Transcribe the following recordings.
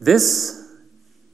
This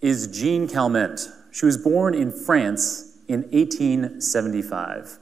is Jeanne Calment. She was born in France in 1875.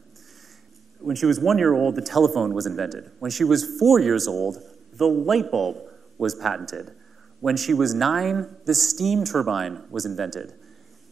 When she was one year old, the telephone was invented. When she was four years old, the light bulb was patented. When she was nine, the steam turbine was invented.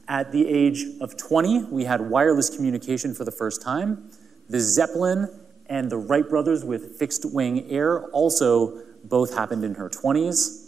At the age of 20, we had wireless communication for the first time. The Zeppelin and the Wright brothers with fixed wing air also both happened in her 20s.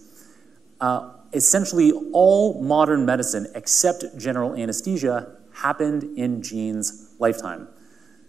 Uh, essentially, all modern medicine except general anesthesia happened in Jeanne's lifetime.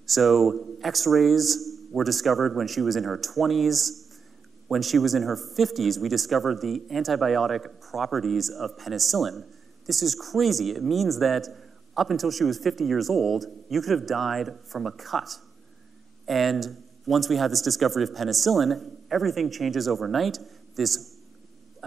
So, x rays were discovered when she was in her 20s. When she was in her 50s, we discovered the antibiotic properties of penicillin. This is crazy. It means that up until she was 50 years old, you could have died from a cut. And once we had this discovery of penicillin, everything changes overnight. This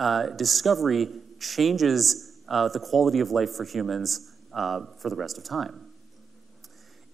uh, discovery changes uh, the quality of life for humans uh, for the rest of time.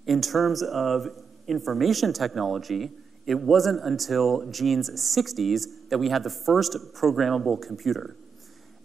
In terms of information technology, it wasn't until Jeanne's 60s that we had the first programmable computer.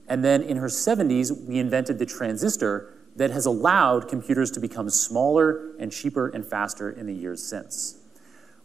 And then in her 70s, we invented the transistor that has allowed computers to become smaller and cheaper and faster in the years since.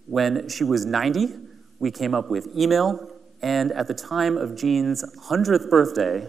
When she was 90, we came up with email, and at the time of Jeanne's 100th birthday,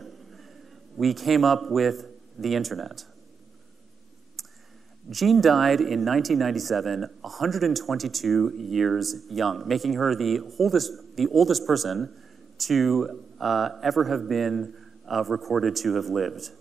we came up with the internet. Jeanne died in 1997, 122 years young, making her the oldest, the oldest person to uh, ever have been uh, recorded to have lived.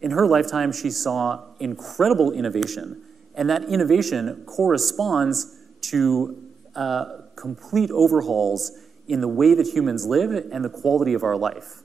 In her lifetime, she saw incredible innovation, and that innovation corresponds to uh, complete overhauls in the way that humans live and the quality of our life.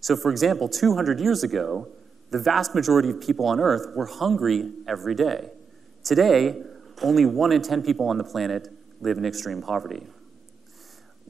So, for example, 200 years ago, the vast majority of people on Earth were hungry every day. Today, only one in 10 people on the planet live in extreme poverty.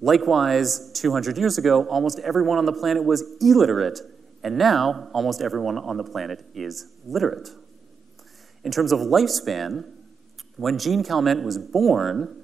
Likewise, 200 years ago, almost everyone on the planet was illiterate, and now almost everyone on the planet is literate. In terms of lifespan, when Jeanne Calment was born,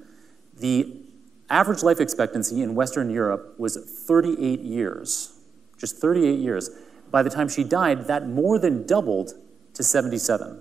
the average life expectancy in Western Europe was 38 years, just 38 years. By the time she died, that more than doubled to 77.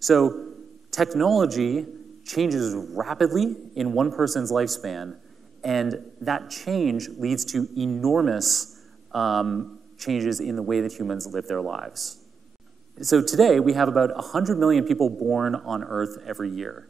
So technology changes rapidly in one person's lifespan, and that change leads to enormous um, changes in the way that humans live their lives. So today, we have about 100 million people born on Earth every year.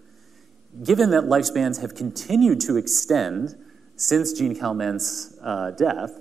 Given that lifespans have continued to extend since Jeanne Calment's uh, death,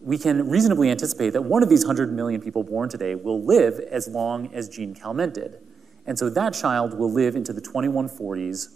we can reasonably anticipate that one of these 100 million people born today will live as long as Jeanne Calment did. And so that child will live into the 2140s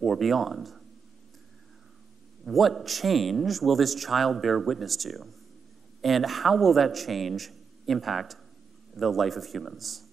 or beyond. What change will this child bear witness to? And how will that change impact the life of humans?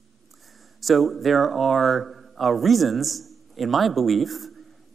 So there are uh, reasons, in my belief,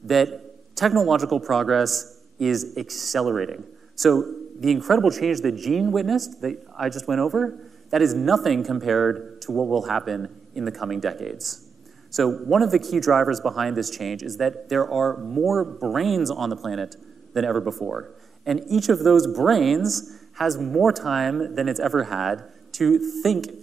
that technological progress is accelerating. So the incredible change that Jeanne witnessed, that I just went over, that is nothing compared to what will happen in the coming decades. So one of the key drivers behind this change is that there are more brains on the planet than ever before. And each of those brains has more time than it's ever had to think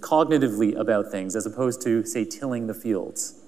cognitively about things as opposed to, say, tilling the fields.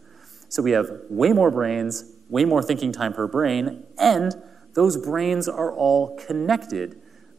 So we have way more brains, way more thinking time per brain, and those brains are all connected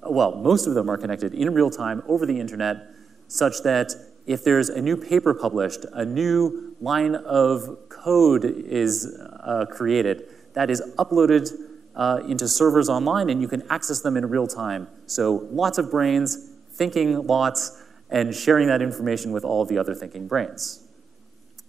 well, most of them are connected in real time over the internet, such that if there's a new paper published, a new line of code is uh, created, that is uploaded uh, into servers online and you can access them in real time. So lots of brains thinking lots and sharing that information with all the other thinking brains.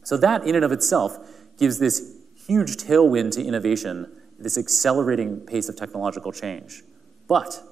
So that in and of itself gives this huge tailwind to innovation, this accelerating pace of technological change. But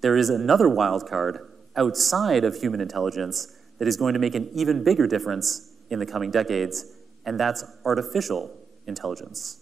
there is another wild card outside of human intelligence that is going to make an even bigger difference in the coming decades, and that's artificial intelligence.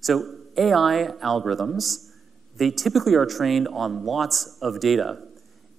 So AI algorithms, they typically are trained on lots of data,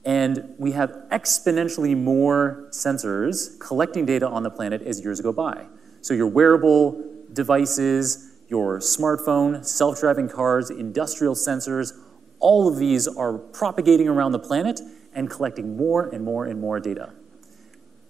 and we have exponentially more sensors collecting data on the planet as years go by. So your wearable devices, your smartphone, self-driving cars, industrial sensors, all of these are propagating around the planet, and collecting more and more and more data.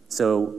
So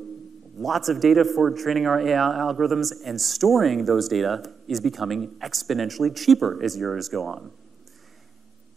lots of data for training our AI algorithms, and storing those data is becoming exponentially cheaper as years go on.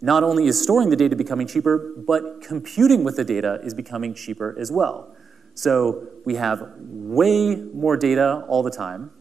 Not only is storing the data becoming cheaper, but computing with the data is becoming cheaper as well. So we have way more data all the time.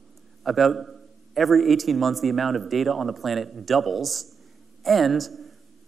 About every 18 months, the amount of data on the planet doubles, and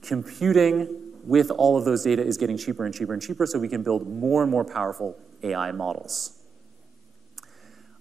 computing with all of those data is getting cheaper and cheaper and cheaper, so we can build more and more powerful AI models.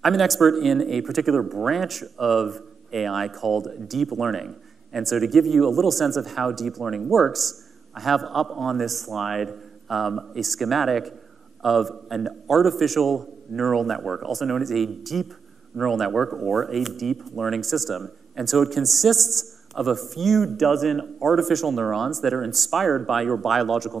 I'm an expert in a particular branch of AI called deep learning. And so to give you a little sense of how deep learning works, I have up on this slide um, a schematic of an artificial neural network, also known as a deep neural network or a deep learning system. And so it consists of a few dozen artificial neurons that are inspired by your biological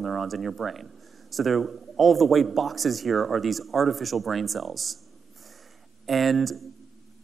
neurons in your brain. So all of the white boxes here are these artificial brain cells. And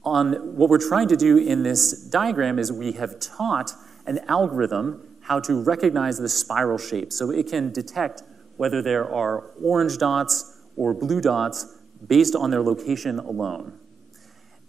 on what we're trying to do in this diagram is we have taught an algorithm how to recognize the spiral shape. So it can detect whether there are orange dots or blue dots based on their location alone.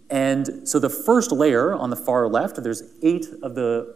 And so the first layer on the far left, there's eight of the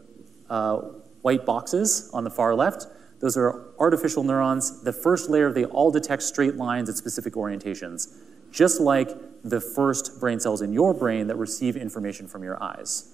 uh, white boxes on the far left. Those are artificial neurons. The first layer, they all detect straight lines at specific orientations, just like the first brain cells in your brain that receive information from your eyes.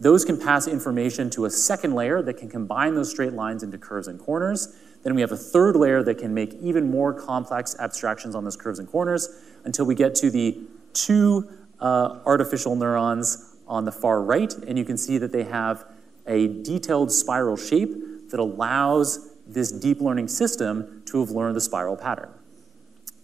Those can pass information to a second layer that can combine those straight lines into curves and corners. Then we have a third layer that can make even more complex abstractions on those curves and corners until we get to the two uh, artificial neurons on the far right, and you can see that they have a detailed spiral shape that allows this deep learning system to have learned the spiral pattern.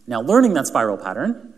Now, learning that spiral pattern,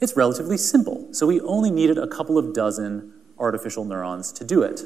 it's relatively simple. So we only needed a couple of dozen artificial neurons to do it.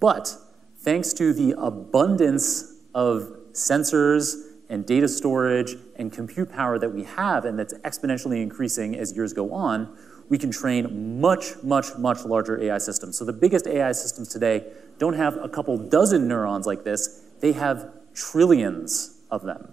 But thanks to the abundance of sensors and data storage and compute power that we have and that's exponentially increasing as years go on, we can train much, much, much larger AI systems. So the biggest AI systems today don't have a couple dozen neurons like this, they have trillions of them.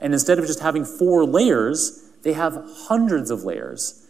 And instead of just having four layers, they have hundreds of layers.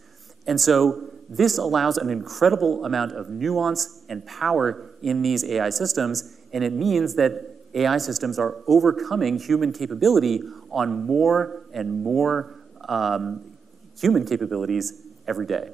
And so this allows an incredible amount of nuance and power in these AI systems, and it means that AI systems are overcoming human capability on more and more um, human capabilities every day.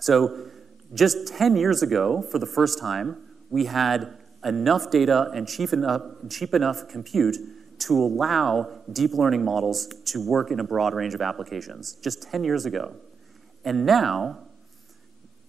So just 10 years ago, for the first time, we had enough data and cheap enough, cheap enough compute to allow deep learning models to work in a broad range of applications, just 10 years ago. And now,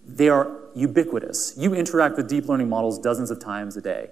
they are ubiquitous. You interact with deep learning models dozens of times a day.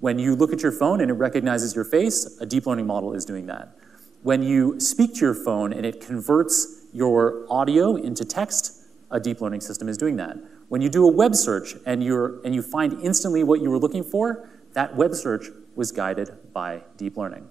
When you look at your phone and it recognizes your face, a deep learning model is doing that. When you speak to your phone and it converts your audio into text, a deep learning system is doing that. When you do a web search and, you're, and you find instantly what you were looking for, that web search was guided by deep learning.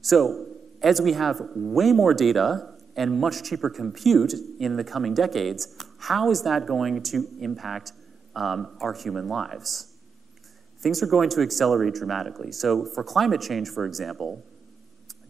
So as we have way more data and much cheaper compute in the coming decades, how is that going to impact um, our human lives? Things are going to accelerate dramatically. So for climate change, for example,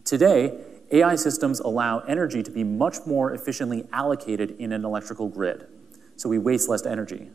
today, AI systems allow energy to be much more efficiently allocated in an electrical grid, so we waste less energy.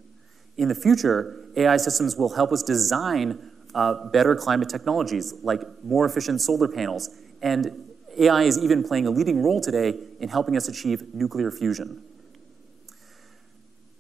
In the future, AI systems will help us design uh, better climate technologies, like more efficient solar panels, and AI is even playing a leading role today in helping us achieve nuclear fusion.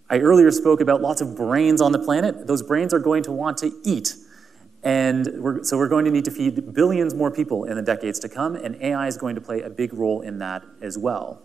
I earlier spoke about lots of brains on the planet. Those brains are going to want to eat. And we're, so we're going to need to feed billions more people in the decades to come, and AI is going to play a big role in that as well.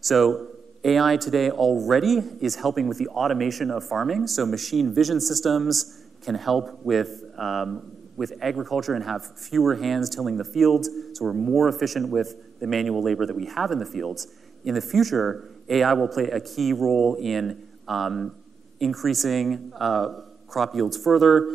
So AI today already is helping with the automation of farming. So machine vision systems can help with, um, with agriculture and have fewer hands tilling the fields, so we're more efficient with the manual labor that we have in the fields. In the future, AI will play a key role in um, increasing uh, crop yields further,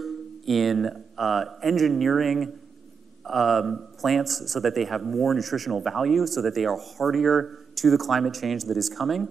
in uh, engineering um, plants so that they have more nutritional value, so that they are hardier to the climate change that is coming.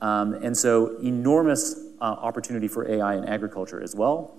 Um, and so enormous uh, opportunity for AI in agriculture as well.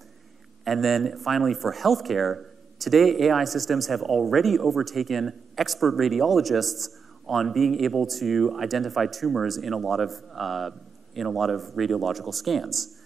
And then finally for healthcare, Today, AI systems have already overtaken expert radiologists on being able to identify tumors in a lot of, uh, in a lot of radiological scans.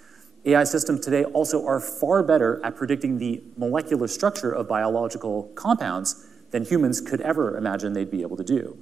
AI systems today also are far better at predicting the molecular structure of biological compounds than humans could ever imagine they'd be able to do.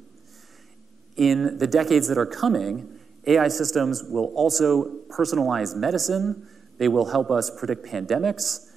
In the decades that are coming, AI systems will also personalize medicine. They will help us predict pandemics.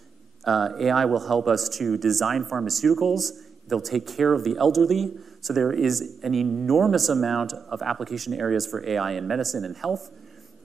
Uh, AI will help us to design pharmaceuticals. They'll take care of the elderly. So there is an enormous amount of application areas for AI in medicine and health.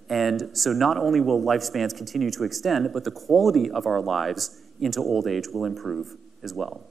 And so not only will lifespans continue to extend, but the quality of our lives into old age will improve as well.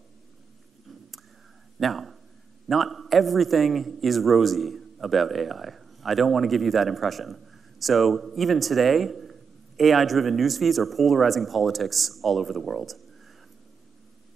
Now, not everything is rosy about AI. I don't want to give you that impression. So even today, AI-driven news feeds are polarizing politics all over the world.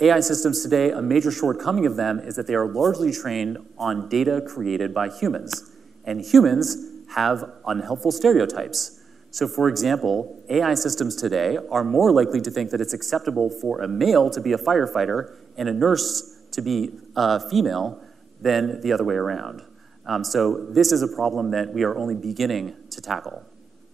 AI systems today, a major shortcoming of them is that they are largely trained on data created by humans. And humans have unhelpful stereotypes. So for example, AI systems today are more likely to think that it's acceptable for a male to be a firefighter and a nurse to be uh, female than the other way around. Um, so this is a problem that we are only beginning to tackle.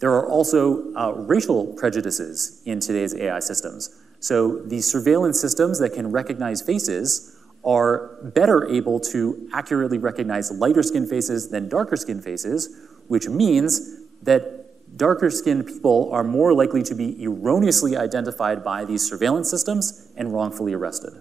There are also uh, racial prejudices in today's AI systems. So the surveillance systems that can recognize faces are better able to accurately recognize lighter skinned faces than darker skinned faces, which means that darker skinned people are more likely to be erroneously identified by these surveillance systems and wrongfully arrested.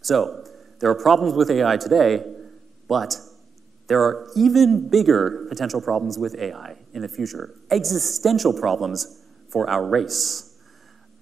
So there are problems with AI today, but there are even bigger potential problems with AI in the future, existential problems for our race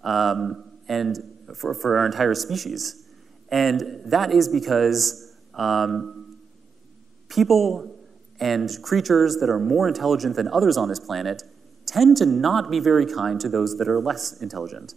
um, and for, for our entire species. And that is because um, people and creatures that are more intelligent than others on this planet tend to not be very kind to those that are less intelligent.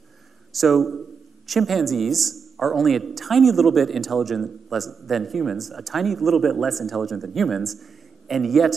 So chimpanzees are only a tiny little bit intelligent less than humans, a tiny little bit less intelligent than humans, and yet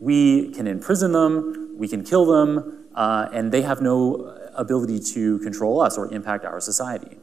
we can imprison them, we can kill them, uh, and they have no ability to control us or impact our society.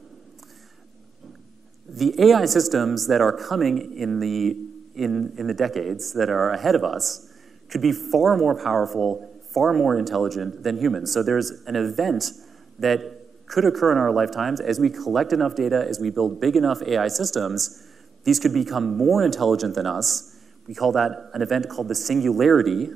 The AI systems that are coming in the, in, in the decades that are ahead of us could be far more powerful, far more intelligent than humans. So there's an event that could occur in our lifetimes as we collect enough data, as we build big enough AI systems, these could become more intelligent than us. We call that an event called the singularity.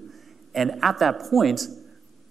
And at that point,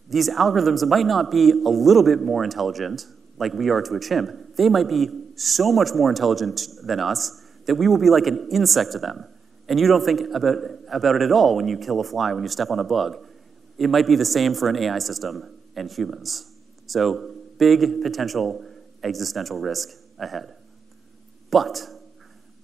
these algorithms might not be a little bit more intelligent, like we are to a chimp. They might be so much more intelligent than us that we will be like an insect to them. And you don't think about, about it at all when you kill a fly, when you step on a bug. It might be the same for an AI system and humans. So big potential existential risk ahead. But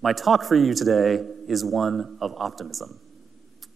my talk for you today is one of optimism.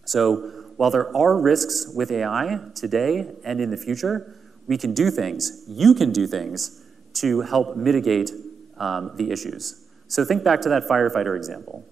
So while there are risks with AI today and in the future, we can do things, you can do things to help mitigate um, the issues. So think back to that firefighter example.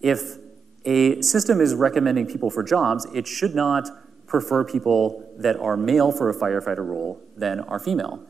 If a system is recommending people for jobs, it should not prefer people that are male for a firefighter role than are female.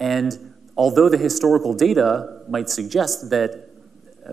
And although the historical data might suggest that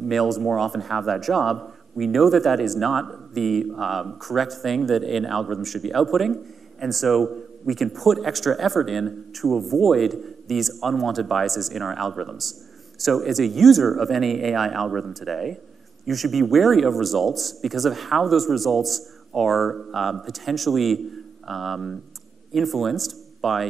males more often have that job, we know that that is not the um, correct thing that an algorithm should be outputting. And so we can put extra effort in to avoid these unwanted biases in our algorithms. So as a user of any AI algorithm today, you should be wary of results because of how those results are um, potentially um, influenced by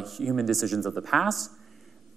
human decisions of the past.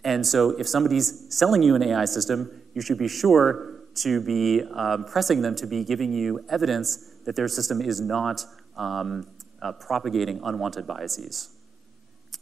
And so if somebody's selling you an AI system, you should be sure to be um, pressing them to be giving you evidence that their system is not um, uh, propagating unwanted biases.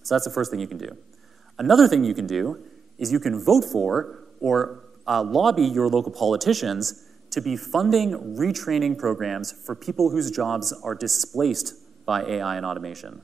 So that's the first thing you can do. Another thing you can do is you can vote for or uh, lobby your local politicians to be funding retraining programs for people whose jobs are displaced by AI and automation.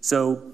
So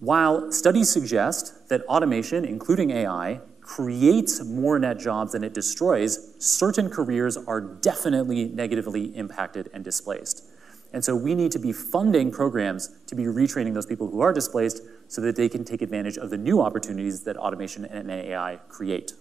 while studies suggest that automation, including AI, creates more net jobs than it destroys, certain careers are definitely negatively impacted and displaced. And so we need to be funding programs to be retraining those people who are displaced so that they can take advantage of the new opportunities that automation and AI create.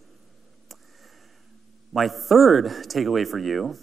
My third takeaway for you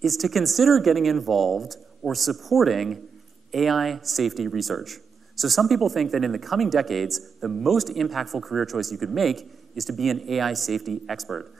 is to consider getting involved or supporting AI safety research. So some people think that in the coming decades, the most impactful career choice you could make is to be an AI safety expert.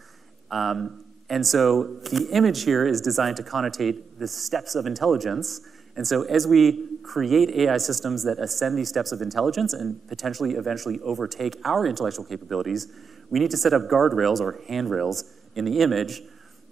Um, and so the image here is designed to connotate the steps of intelligence. And so as we create AI systems that ascend these steps of intelligence and potentially eventually overtake our intellectual capabilities, we need to set up guardrails or handrails in the image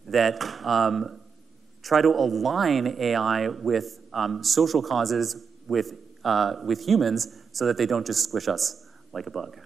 that um, try to align AI with um, social causes with, uh, with humans so that they don't just squish us like a bug.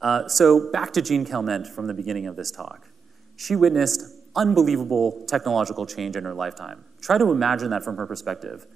Uh, so back to Jeanne Calment from the beginning of this talk. She witnessed unbelievable technological change in her lifetime. Try to imagine that from her perspective.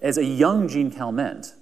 As a young Jeanne Calment,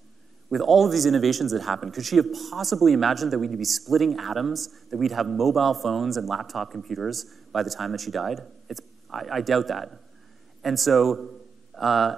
with all of these innovations that happened, could she have possibly imagined that we'd be splitting atoms, that we'd have mobile phones and laptop computers by the time that she died? It's, I, I doubt that. And so uh,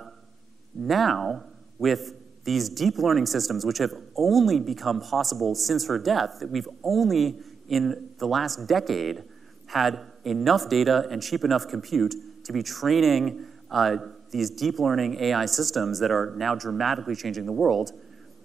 now, with these deep learning systems, which have only become possible since her death, that we've only in the last decade had enough data and cheap enough compute to be training uh, these deep learning AI systems that are now dramatically changing the world.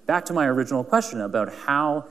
Back to my original question about how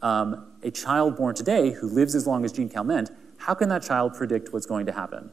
um, a child born today who lives as long as Jeanne Calment, how can that child predict what's going to happen?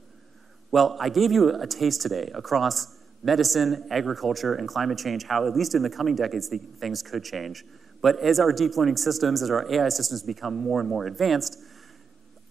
Well, I gave you a taste today across medicine, agriculture, and climate change, how at least in the coming decades the, things could change. But as our deep learning systems, as our AI systems become more and more advanced,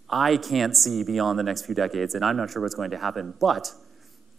I can't see beyond the next few decades, and I'm not sure what's going to happen. But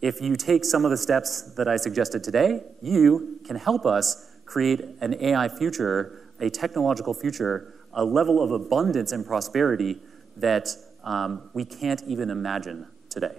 if you take some of the steps that I suggested today, you can help us create an AI future, a technological future, a level of abundance and prosperity that um, we can't even imagine today.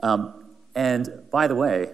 Um, and by the way,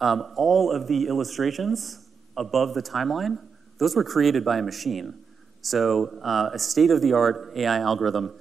um, all of the illustrations above the timeline, those were created by a machine. So uh, a state-of-the-art AI algorithm.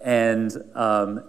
And um,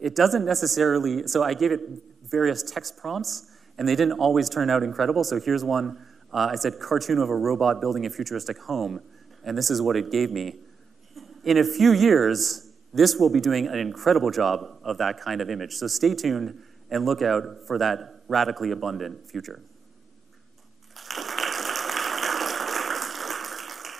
it doesn't necessarily, so I gave it various text prompts, and they didn't always turn out incredible. So here's one. Uh, I said, cartoon of a robot building a futuristic home, and this is what it gave me. In a few years, this will be doing an incredible job of that kind of image. So stay tuned and look out for that radically abundant future.